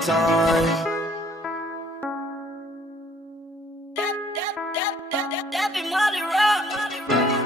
time.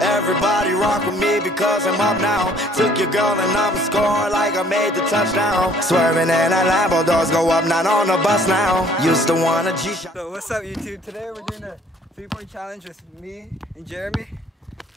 Everybody rock with me because I'm up now. Took your girl and I'm score like I made the touchdown. Swerving and a Lambo doors go up, not on the bus now. Used to want a G shot. So what's up YouTube? Today we're doing a three point challenge with me and Jeremy.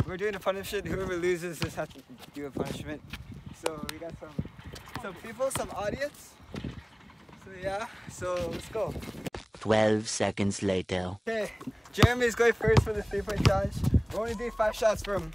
We're doing a punishment. Whoever loses just has to do a punishment. So we got some some people, some audience. So yeah, so let's go. 12 seconds later. Okay, Jeremy is going first for the three point challenge. We're only doing five shots from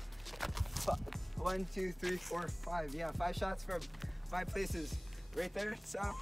fi- one, two, three, four, five. Yeah, five shots from five places. Right there, stop.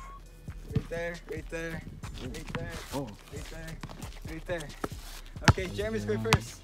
Right there, right there, right there, Oh. right there, right there. Okay, Jeremy's going first.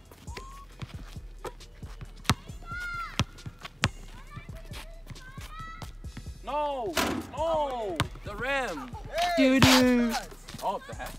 No! No! The rim! Hey, Doo-doo. five shots. Oh, the heck?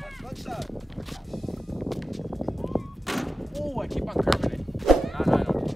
That's one shot. Oh, I keep on curving it. No, no, no.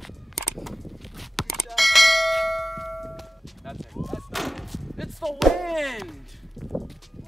That's it. That's not it. It's the wind!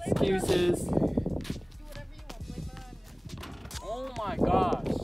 Excuses. Oh my gosh.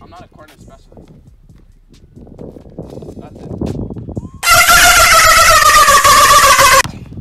I'm not a corner specialist. That's it.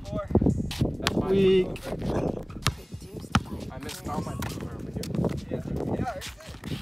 Four. That's fine. Weak. I missed all my people over here. Yeah. Yeah, right there.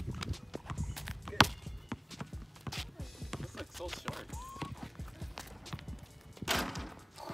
This looks so short.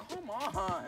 Come on.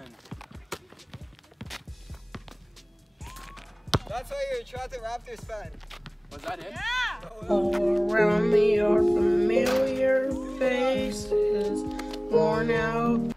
That's why you're a Toronto Raptors fan. Was that it? All around me are familiar faces, worn out.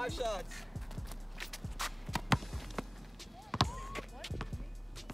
Five shots.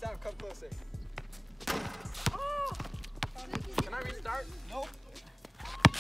Sam, come closer. Can I restart? Nope.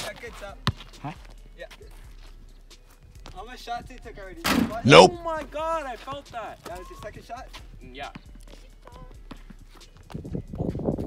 Yeah, good Sam. Huh? Yeah. How much shots you took already? One? Oh my god, I felt that. That was your second shot? Yeah.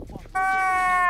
Watch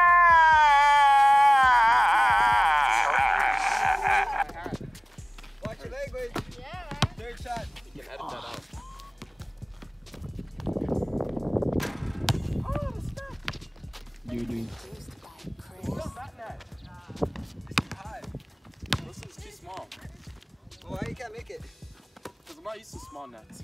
used to small nets.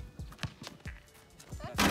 That's.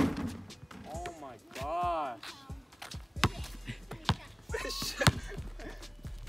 Oh my gosh.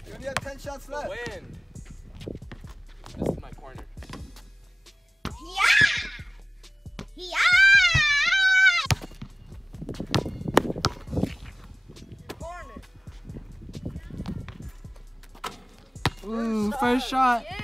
you only have 10 shots left. wind. This is my corner. Ooh, first shot. I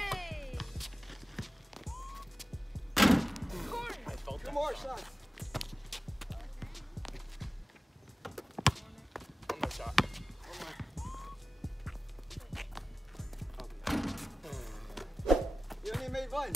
one.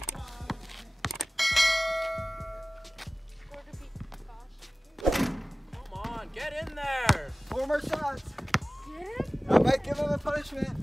Come on, get in there. Four more shots. I might give him a punishment.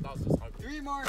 That was just ugly. Three more.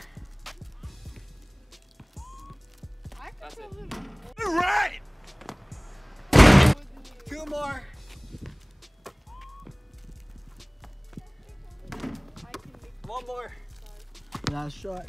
That's it. Two more. One more. Last shot.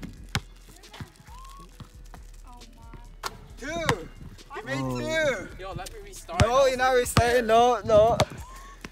Two. You made Oh. two. Yo, let me restart. No, you're not restarting. No, no.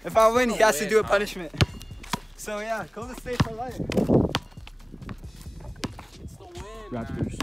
If I win, he No has to do a huh? punishment. So yeah, Golden State for life. It's the wind. man. Raptors.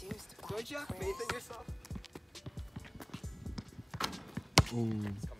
It's. Don't you have faith in yourself? Ooh.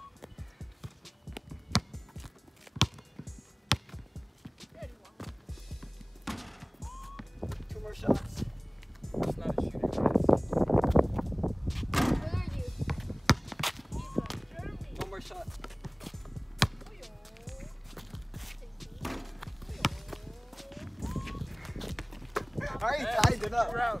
Alright, tied it up. Round.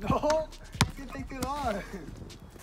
No. It's gonna take too long.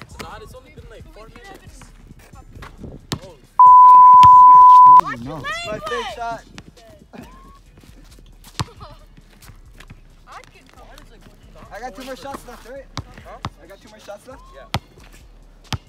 It's not. It's only been like four minutes. Oh, How do you know? My third shot. I got two more shots left, right? Huh? I got two more shots left? Yeah.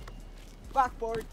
Backboard.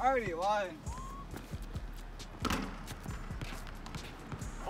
I already won.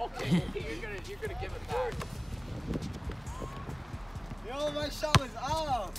Okay, okay, you're gonna you're gonna give it back. Yo, my shot was off.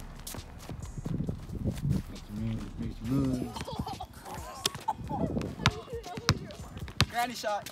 Make the move, make the move. Granny shot.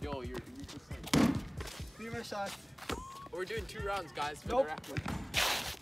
Yo, you're, you're just like. Three more shots. We're doing two rounds, guys. For Nope. the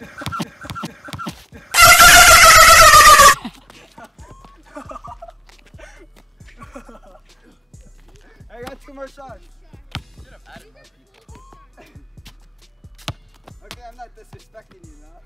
record. more shots. Should have added more people. Okay, I'm not disrespecting you now.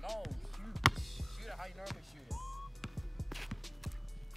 No, shoot, shoot it how you normally shoot it.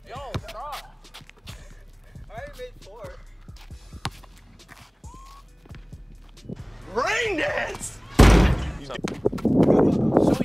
Yo, stop. I already made four. Rain dance! Show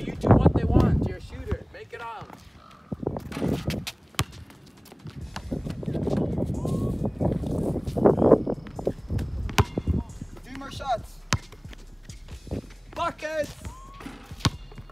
YouTube what they want. You're a shooter. Make it out. Three more shots. Buckets!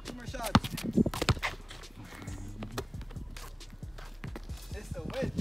Two more shots. It's the win.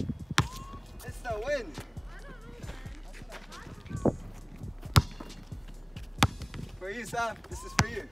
It's the win. For you, Sam. This is for you.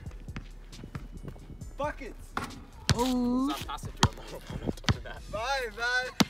Buckets. Oh. Stop passing to him. I'm not touching that. Bye, bye.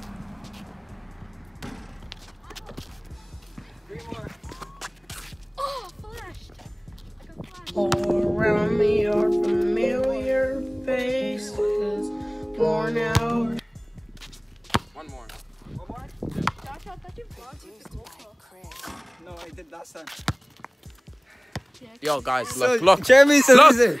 Yo, guys, So, look, look. Jeremy's the Look. loser.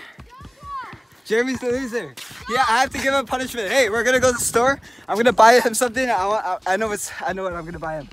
Jeremy's the loser. Yeah, I have to give him punishment. Hey, we're gonna go to the store. I'm gonna buy him something. I want. I, I know what's. I know what I'm gonna buy him.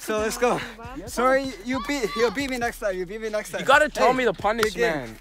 So let's go. Sorry, you beat. You'll beat me next time. You beat me next time. You gotta tell Hey, me the game. punishment.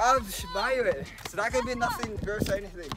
I'll sh- buy you it. It's not gonna be nothing gross or anything.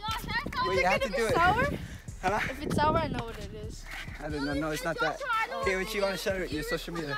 Well, you have to do it. Huh? If it's sour, I know what it is. I don't know. No, it's not that. Okay, what you wanna share it? Your social media.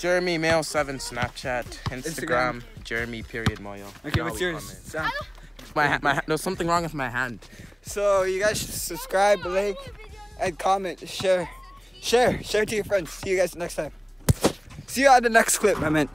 Jeremy Mayo Seven Snapchat, Instagram, Instagram. Jeremy period Mayo. Okay, what's yours? Sam? My ha- my ha- there's something wrong with my hand. So you guys should subscribe, like, and comment, share, share, share to your friends. See you guys next time. See you on the next clip, I meant.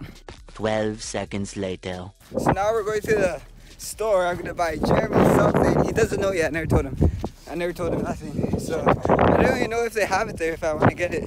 12 seconds later. So now we're going to the store. I'm gonna buy Jeremy something. He doesn't know yet. I never told him. I never told him nothing. So I don't even know if they have it there. If I want to get it,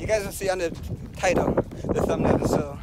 you guys will see on the title, the thumbnail. So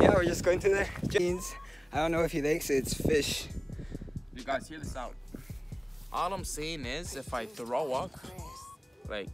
yeah, we're just going to there. Jeans. I don't know if he likes it. It's fish. You guys hear this out. All I'm saying is, if I throw up, like,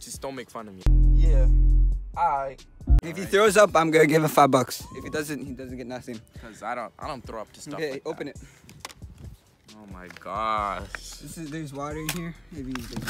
just don't make fun of me. Yeah. Alright. If he throws up, I'm gonna give him five bucks. If he doesn't, he doesn't get nothing. Cause I don't, I don't throw up to stuff Okay, like open that. it. Oh my gosh. This is there's water in here. Maybe he doesn't,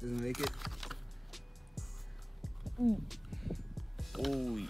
doesn't like it. Holy.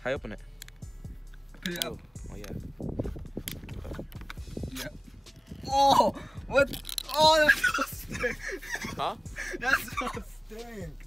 How you open it? Put it up. Oh, oh yeah. Yeah. Oh, what? Oh, that's so stink. Huh? That's so stink.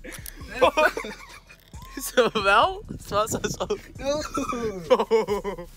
Smell? Smell so so. No.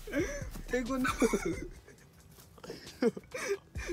Take one.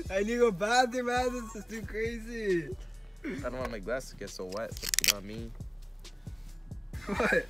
I need to go bathroom, man. This is too crazy. I don't want my glass to get so wet. You know what I mean? What?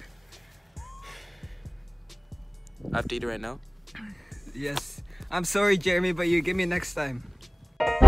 I have to eat it right now. Yes. I'm sorry, Jeremy, but you give me next time. what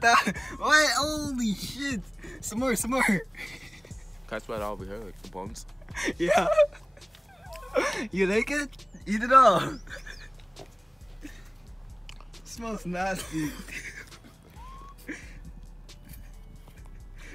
the? What? Holy shit! Some more, some more. That's what over here, like the bones. Yeah. You like it? Eat it all. smells nasty.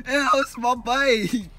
Ew, small bite.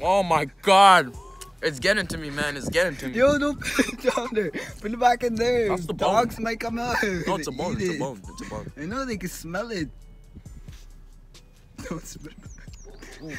Oh my god! It's getting to me, man. It's getting to me. Yo, don't put it down there. Put it back in there. That's the bone. Dogs might come out. no, it's a bone. Eat It's a bone. It's a bone. I know they can smell it. Don't smell it.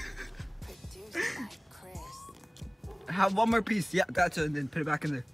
Have one more piece. Yeah, gotcha. And then put it back in there.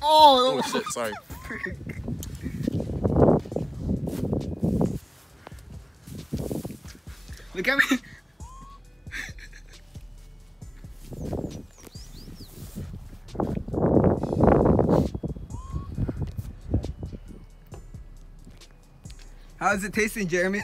Oh Oh, shit! Sorry. look at me. How's it tasting, Jeremy?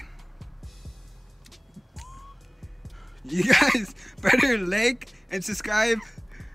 You guys better like and subscribe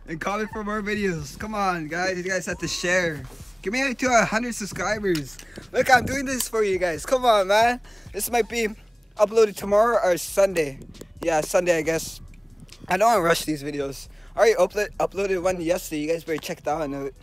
and comment for more videos. Come on, guys. You guys have to share. Give me to 100 subscribers. Look, I'm doing this for you guys. Come on, man. This might be uploaded tomorrow or Sunday. Yeah, Sunday, I guess. I don't want to rush these videos. I already upload, uploaded one yesterday. You guys better check that one out.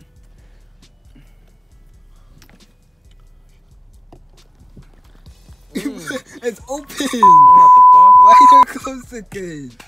Mm. it's open. Oh, Why you close the cage? the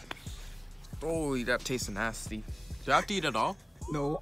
fuck? Oh, that tastes nasty. Do I have to eat it all? No,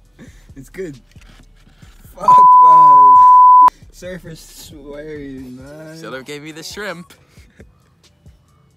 it's good. Fuck, man. Sorry for swearing, man. Should have gave me the shrimp.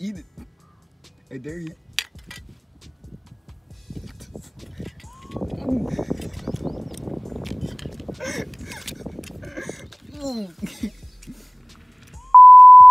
Eat it. I dare you.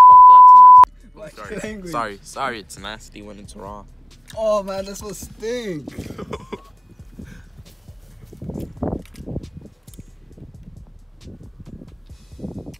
Fuck, that's nasty. Why Sorry. you? Sorry. Sorry. It's nasty when it's raw. Oh man, this will stink.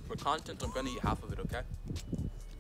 For content, I'm gonna eat half of it. Okay?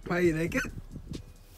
Why you like it?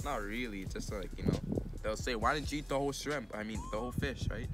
Not really. Just like you know, they'll say, "Why didn't you eat the whole shrimp? I mean, the whole fish, right?"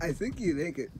I think you like it.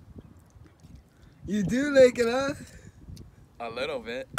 You do like it, huh? A little bit.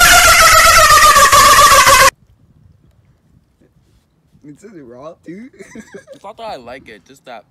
It's really raw, dude. It's not that I like it, just that,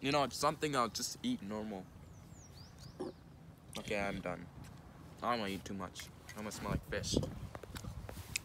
you know, it's something I'll just eat normal. Okay, I'm done. I don't want to eat too much. I'm gonna smell like fish.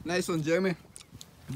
nice one, Jeremy.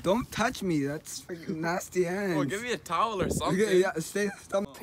Don't touch me. That's freaking nasty hands. Oh, give me a towel or something. Okay, yeah, stay. Stop.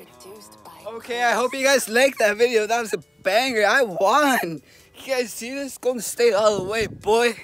Okay, I hope you guys liked that video. That was a banger. I won. You guys see this? Golden State all the way, boy.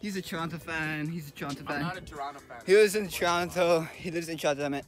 He's a Toronto fan. He's a Toronto fan. I'm fan. not a Toronto fan. He lives in Toronto. He lives in Toronto, I meant.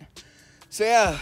So yeah,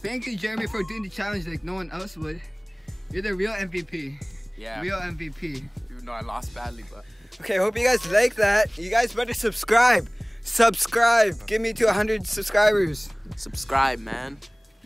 thank you, Jeremy, for doing the challenge like no one else would. You're the real MVP. Yeah. Real MVP. Even though I lost badly, but Okay, hope you guys like that. You guys better subscribe. Subscribe. Give me to 100 subscribers. subscribe, man.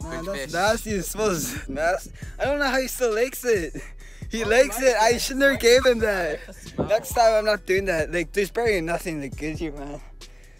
Man, that's fish. nasty. It smells nasty. I don't know how he still likes it. He Oh, likes like it. I shouldn't have gave him that. Next time I'm not doing that. Like there's barely nothing that gives you, man.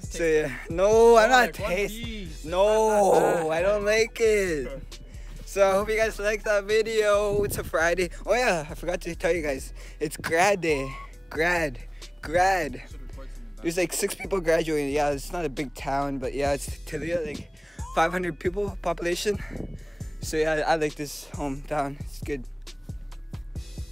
So yeah. No, I'm not taste. No, I don't like it. So I hope you guys liked that video. It's a Friday. Oh yeah, I forgot to tell you guys. It's grad day. Grad. Grad. There's like six people graduating. Yeah, it's not a big town, but yeah, it's Tulita, like 500 people population. So yeah, I like this hometown. It's good.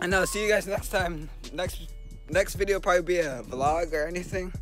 And I'll see you guys next time. Next next video probably be a vlog or anything.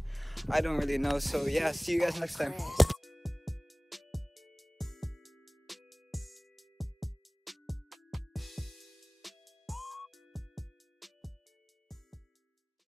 I don't really know. So yeah, see you guys next time.